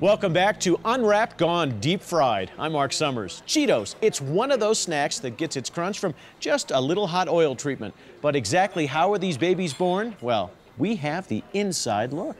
Welcome back to Unwrapped Gone Deep Fried. I'm Marc Summers. Cheetos, it's one of those snacks that gets its crunch from just a little hot oil treatment. But exactly how are these babies born? Well, we have the inside look.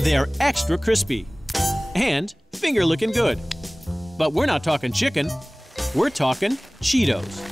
They're extra crispy and finger looking good. But we're not talking chicken, we're talking Cheetos.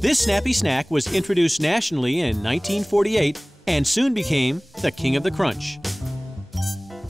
This snappy snack was introduced nationally in 1948 and soon became the king of the crunch.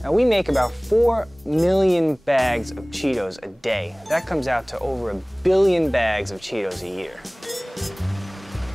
Now we make about 4 million bags of Cheetos a day. That comes out to over a billion bags of Cheetos a year.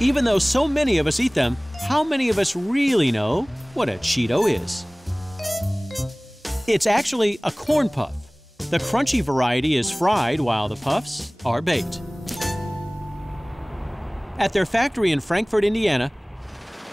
Even though so many of us eat them, how many of us really know what a Cheeto is? It's actually a corn puff. The crunchy variety is fried while the puffs are baked. At their factory in Frankfort, Indiana,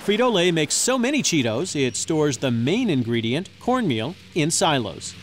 Frito-Lay makes so many Cheetos, it stores the main ingredient, cornmeal, in silos.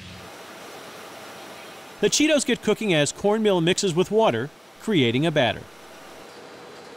The Cheetos get cooking as cornmeal mixes with water, creating a batter.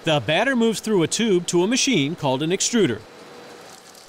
The batter moves through a tube to a machine called an extruder.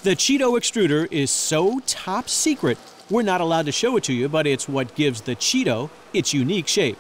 The Cheeto extruder is so top secret, we're not allowed to show it to you, but it's what gives the Cheeto its unique shape.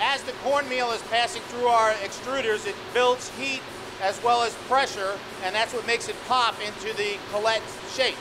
As the cornmeal is passing through our extruders, it builds heat as well as pressure, and that's what makes it pop into the collet shape.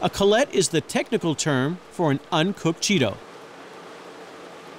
A collet is the technical term for an uncooked Cheeto.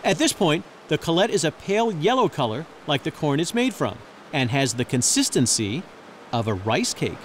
At this point, the collet is a pale yellow color like the corn it's made from and has the consistency of a rice cake.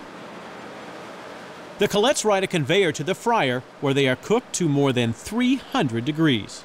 The collets ride a conveyor to the fryer where they are cooked to more than 300 degrees.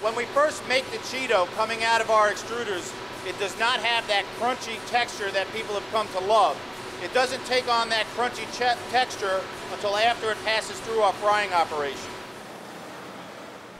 When we first make the Cheeto coming out of our extruders, it does not have that crunchy texture that people have come to love. It doesn't take on that crunchy texture until after it passes through our frying operation.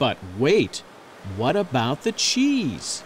But wait, what about the cheese?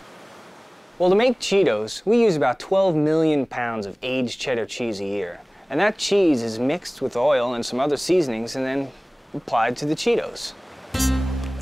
Well, to make Cheetos, we use about 12 million pounds of aged cheddar cheese a year. And that cheese is mixed with oil and some other seasonings and then applied to the Cheetos.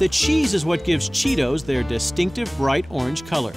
The cheese is what gives Cheetos their distinctive bright orange color.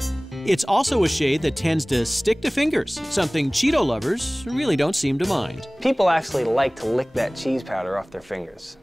It's also a shade that tends to stick to fingers, something Cheeto lovers really don't seem to mind. People actually like to lick that cheese powder off their fingers.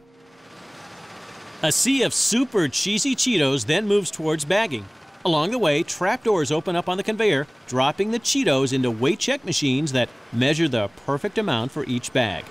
A sea of super cheesy Cheetos then moves towards bagging. Along the way, trapdoors open up on the conveyor, dropping the Cheetos into weight check machines that measure the perfect amount for each bag.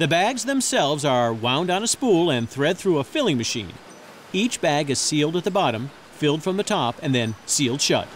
The bags themselves are wound on a spool and thread through a filling machine. Each bag is sealed at the bottom filled from the top, and then sealed shut.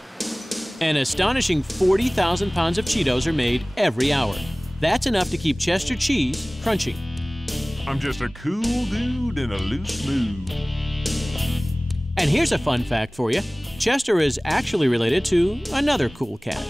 An astonishing 40,000 pounds of Cheetos are made every hour. That's enough to keep Chester cheese crunching. I'm just a cool dude in a loose mood. And here's a fun fact for you. Chester is actually related to another cool cat.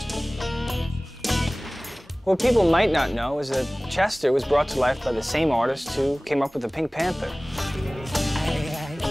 What people might not know is that Chester was brought to life by the same artist who came up with the Pink Panther.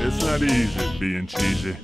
It's not easy being cheesy.